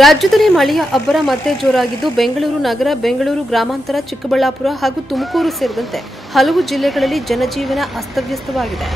ರಾಜ್ಯದಲ್ಲಿ ಮಳೆಯ ಅಬ್ಬರ ಮತ್ತೆ ಜೋರಾಗಿದ್ದು ಬೆಂಗಳೂರು ನಗರ, ಬೆಂಗಳೂರು ಗ್ರಾಮಾಂತರ, ಚಿಕ್ಕಬಳ್ಳಾಪುರ ಹಾಗೂ ತುಮಕೂರು ಸೇರಿದಂತೆ ಹಲವು ಜಿಲ್ಲೆಗಳಲ್ಲಿ ಜನಜೀವನ ಅಸ್ತವ್ಯಸ್ತವಾಗಿದೆ.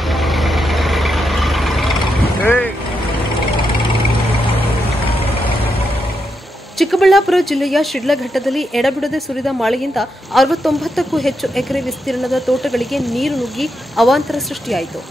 ಚಿಕ್ಕಬಳ್ಳಾಪುರ ಜಿಲ್ಲೆಯ ಶಿಡ್ಲಘಟ್ಟದಲ್ಲಿ ಎಡಬಿಡದೆ ಸುರಿದ ಮಳೆಯಿಂದ ಅರವತ್ತೊಂಬತ್ತಕ್ಕೂ ಹೆಚ್ಚು ಎಕರೆ ವಿಸ್ತೀರ್ಣದ ತೋಟಗಳಿಗೆ ನೀರು ನುಗ್ಗಿ ಅವಾಂತರ ಸೃಷ್ಟಿಯಾಯಿತು.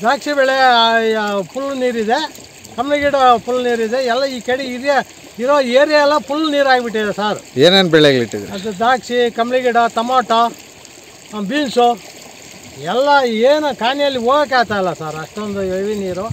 ದ್ರಾಕ್ಷಿ ಬೆಳೆ ಫುಲ್ ನೀರಿದೆ. ಕಮ್ಮಿ ಗಿಡ ಫುಲ್ ನೀರಿದೆ ಎಲ್ಲ ಈ ಕಡೆ ಇದೆ. ಇರೋ ಏರಿಯಾ ಎಲ್ಲ ಫುಲ್ ನೀರಾಗಿಬಿಟ್ಟಿದೆ ಸರ್ ಏನೇನು ಬೆಳೆಗಳಿಟ್ಟಿದೆ ಅದು ದ್ರಾಕ್ಷಿ ಕಮಲ ಗಿಡ ಟೊಮಾಟೊ ಬೀನ್ಸು. ಎಲ್ಲ ಏನು ಕಾಣಿಯಲ್ಲಿ ಹೋಗಕ್ಕೆ ಆಗ್ತಾ ಇಲ್ಲ ಸರ್ ಅಷ್ಟೊಂದು ಹೆವಿ ನೀರು.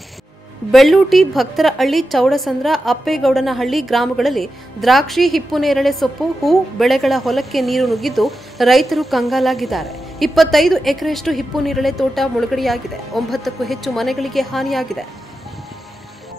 ಬೆಳ್ಳೂಟಿ ಭಕ್ತರಹಳ್ಳಿ ಚೌಡಸಂದ್ರ ಅಪ್ಪೇಗೌಡನಹಳ್ಳಿ ಗ್ರಾಮಗಳಲ್ಲಿ ದ್ರಾಕ್ಷಿ ಹಿಪ್ಪುನೇರಳೆ ಸೊಪ್ಪು ಹೂ ಬೆಳೆಗಳ ಹೊಲಕ್ಕೆ ನೀರು ನುಗ್ಗಿದ್ದು ರೈತರು ಕಂಗಾಲಾಗಿದ್ದಾರೆ. ಇಪ್ಪತ್ತೈದು ಎಕರೆಯಷ್ಟು ಹಿಪ್ಪುನೇರಳೆ ತೋಟ ಮುಳುಗಡೆಯಾಗಿದೆ. ಒಂಬತ್ತಕ್ಕೂ ಹೆಚ್ಚು ಮನೆಗಳಿಗೆ ಹಾನಿಯಾಗಿದೆ.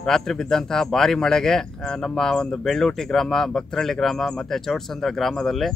ರಾತ್ರಿ ಬಿದ್ದಂತಹ ಭಾರಿ ಮಳೆಗೆ ನಮ್ಮ ಒಂದು ಬೆಳ್ಳೂಟಿ ಗ್ರಾಮ, ಭಕ್ತರಳ್ಳಿ ಗ್ರಾಮ ಮತ್ತು ಚೌಡಸಂದ್ರ ಗ್ರಾಮದಲ್ಲಿ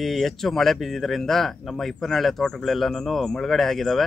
ಈ ಹೆಚ್ಚು ಮಳೆ ಬಿದ್ದಿದ್ದರಿಂದ ನಮ್ಮ ಇಪ್ಪನಹಳ್ಳಿ ತೋಟಗಳೆಲ್ಲನೂ ಮುಳುಗಡೆ ಆಗಿದ್ದಾವೆ.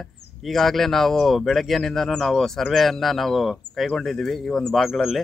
ಈಗಾಗಲೇ ನಾವು ಬೆಳಗ್ಗೆನಿಂದನೂ ನಾವು ಸರ್ವೆಯನ್ನು ನಾವು ಕೈಗೊಂಡಿದ್ದೀವಿ ಈ ಒಂದು ಭಾಗಗಳಲ್ಲಿ.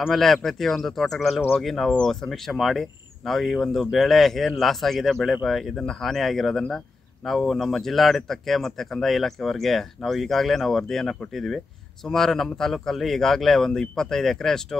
ಆಮೇಲೆ ಪ್ರತಿಯೊಂದು ತೋಟಗಳಲ್ಲೂ ಹೋಗಿ ನಾವು ಸಮೀಕ್ಷೆ ಮಾಡಿ, ನಾವು ಈ ಒಂದು ಬೆಳೆ ಏನು ಲಾಸ್ ಆಗಿದೆ, ಬೆಳೆ ಇದನ್ನು ಹಾನಿಯಾಗಿರೋದನ್ನು ನಾವು ನಮ್ಮ ಜಿಲ್ಲಾಡಳಿತಕ್ಕೆ ಮತ್ತು ಕಂದಾಯ ಇಲಾಖೆಯವರಿಗೆ ನಾವು ಈಗಾಗಲೇ ನಾವು ವರದಿಯನ್ನು ಕೊಟ್ಟಿದ್ದೀವಿ. ಸುಮಾರು ನಮ್ಮ ತಾಲೂಕಲ್ಲಿ ಈಗಾಗಲೇ ಒಂದು ಇಪ್ಪತ್ತೈದು ಎಕರೆಯಷ್ಟು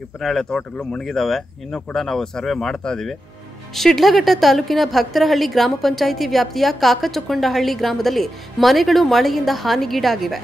ಹಿಪ್ಪನಹಳ್ಳಿ ತೋಟಗಳು ಮುಣಗಿದಾವೆ. ಇನ್ನೂ ಕೂಡ ನಾವು ಸರ್ವೆ ಮಾಡ್ತಾ ಇದ್ದೀವಿ ಶಿಡ್ಲಘಟ್ಟ ತಾಲೂಕಿನ ಭಕ್ತರಹಳ್ಳಿ ಗ್ರಾಮ ಪಂಚಾಯಿತಿ ವ್ಯಾಪ್ತಿಯ ಕಾಕಚೊಕ್ಕೊಂಡಹಳ್ಳಿ ಗ್ರಾಮದಲ್ಲಿ ಮನೆಗಳು ಮಳೆಯಿಂದ ಹಾನಿಗೀಡಾಗಿವೆ.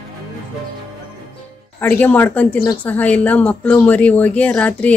ಅಡುಗೆ ಮಾಡ್ಕೊಂಡು ತಿನ್ನೋಕೆ ಸಹ ಇಲ್ಲ. ಮಕ್ಕಳು ಮರಿ ಹೋಗಿ ರಾತ್ರಿ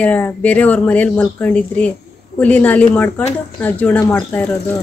ಬೇರೆಯವ್ರ ಮನೇಲಿ ಮಲ್ಕೊಂಡಿದ್ರಿ. ಹುಲಿ ನಾಲಿ ಮಾಡ್ಕೊಂಡು ನಾವು ಜೀವನ ಮಾಡ್ತಾ ಇರೋದು.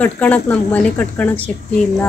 ಕಟ್ಕೊಳಕ್ಕೆ ನಮ್ಗೆ ಮನೆ ಕಟ್ಕೊಳಕ್ಕೆ ಶಕ್ತಿ ಇಲ್ಲ.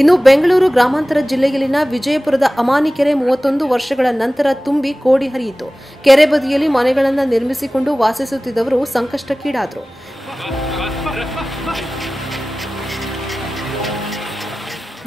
ಇನ್ನು ಬೆಂಗಳೂರು ಗ್ರಾಮಾಂತರ ಜಿಲ್ಲೆಯಲ್ಲಿನ ವಿಜಯಪುರದ ಅಮಾನಿ ಕೆರೆ ಮೂವತ್ತೊಂದು ವರ್ಷಗಳ ನಂತರ ತುಂಬಿ ಕೋಡಿ ಹರಿಯಿತು. ಕೆರೆ ಬದಿಯಲ್ಲಿ ಮನೆಗಳನ್ನು ನಿರ್ಮಿಸಿಕೊಂಡು ವಾಸಿಸುತ್ತಿದ್ದವರು ಸಂಕಷ್ಟಕ್ಕೀಡಾದರು.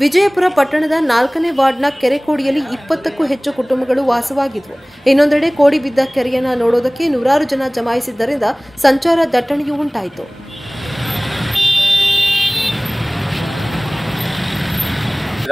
ವಿಜಯಪುರ ಪಟ್ಟಣದ ನಾಲ್ಕನೇ ವಾರ್ಡ್ನ ಕೆರೆ ಕೋಡಿಯಲ್ಲಿ ಇಪ್ಪತ್ತಕ್ಕೂ ಹೆಚ್ಚು ಕುಟುಂಬಗಳು ವಾಸವಾಗಿದ್ವು. ಇನ್ನೊಂದೆಡೆ ಕೋಡಿ ಬಿದ್ದ ಕೆರೆಯನ್ನು ನೋಡೋದಕ್ಕೆ ನೂರಾರು ಜನ ಜಮಾಯಿಸಿದ್ದರಿಂದ ಸಂಚಾರ ದಟ್ಟಣೆಯೂ ಉಂಟಾಯಿತು.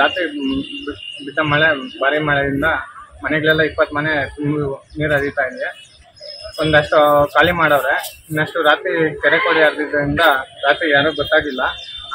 ರಾತ್ರಿ ಬಿಟ್ಟ ಮಳೆ, ಭಾರಿ ಮಳೆಯಿಂದ ಮನೆಗಳೆಲ್ಲ ಇಪ್ಪತ್ತು ಮನೆ ನೀರು ಹರಿತಾ ಇದೆ. ಒಂದಷ್ಟು ಖಾಲಿ ಮಾಡವ್ರೆ. ಇನ್ನಷ್ಟು ರಾತ್ರಿ ಕೆರೆ ಕೊಡಿ ಹರಿದಿದ್ದರಿಂದ ರಾತ್ರಿ ಯಾರೂ ಗೊತ್ತಾಗಿಲ್ಲ.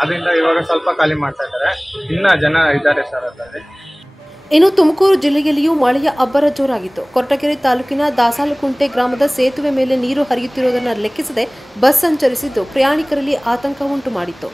ಅದರಿಂದ ಇವಾಗ ಸ್ವಲ್ಪ ಖಾಲಿ ಮಾಡ್ತಾ ಇದ್ದಾರೆ. ಇನ್ನ ಜನ ಇದ್ದಾರೆ ಸರ್ ಅದರಲ್ಲಿ. ಇನ್ನು ತುಮಕೂರು ಜಿಲ್ಲೆಯಲ್ಲಿಯೂ ಮಳೆಯ ಅಬ್ಬರ ಜೋರಾಗಿತ್ತು. ಕೊರಟಗೆರೆ ತಾಲೂಕಿನ ದಾಸಾಲುಕುಂಟೆ ಗ್ರಾಮದ ಸೇತುವೆ ಮೇಲೆ ನೀರು ಹರಿಯುತ್ತಿರುವುದನ್ನು ಲೆಕ್ಕಿಸದೆ ಬಸ್ ಸಂಚರಿಸಿದ್ದು ಪ್ರಯಾಣಿಕರಲ್ಲಿ ಆತಂಕ ಉಂಟು ಮಾಡಿತ್ತು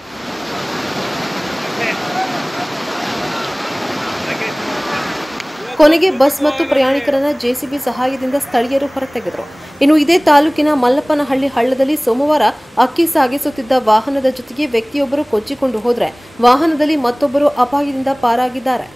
ಕೊನೆಗೆ ಬಸ್ ಮತ್ತು ಪ್ರಯಾಣಿಕರನ್ನ ಜೆಸಿಬಿ ಸಹಾಯದಿಂದ ಸ್ಥಳೀಯರು ಹೊರತೆಗೆದರು. ಇನ್ನು ಇದೇ ತಾಲೂಕಿನ ಮಲ್ಲಪ್ಪನಹಳ್ಳಿ ಹಳ್ಳದಲ್ಲಿ ಸೋಮವಾರ ಅಕ್ಕಿ ಸಾಗಿಸುತ್ತಿದ್ದ ವಾಹನದ ಜೊತೆಗೆ ವ್ಯಕ್ತಿಯೊಬ್ಬರು ಕೊಚ್ಚಿಕೊಂಡು ಹೋದರೆ ವಾಹನದಲ್ಲಿ ಮತ್ತೊಬ್ಬರು ಅಪಾಯದಿಂದ ಪಾರಾಗಿದ್ದಾರೆ.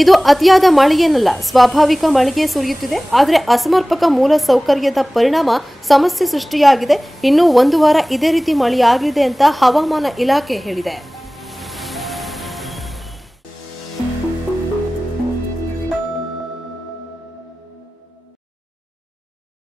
ಇದು ಅತಿಯಾದ ಮಳೆಯೇನಲ್ಲ, ಸ್ವಾಭಾವಿಕ ಮಳೆಯೇ ಸುರಿಯುತ್ತಿದೆ. ಆದರೆ ಅಸಮರ್ಪಕ ಮೂಲ ಸೌಕರ್ಯದ ಪರಿಣಾಮ ಸಮಸ್ಯೆ ಸೃಷ್ಟಿಯಾಗಿದೆ. ಇನ್ನು ಒಂದು ವಾರ ಇದೇ ರೀತಿ ಮಳೆಯಾಗಲಿದೆ ಅಂತ ಹವಾಮಾನ ಇಲಾಖೆ ಹೇಳಿದೆ.